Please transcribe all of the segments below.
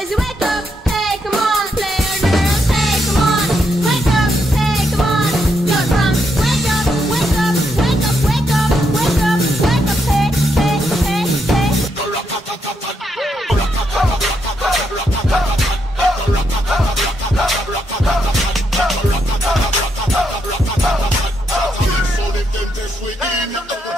Is it?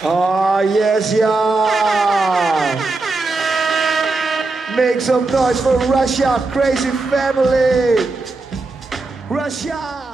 Oh, yes, yeah. Make some noise for Russia, crazy family. Russia.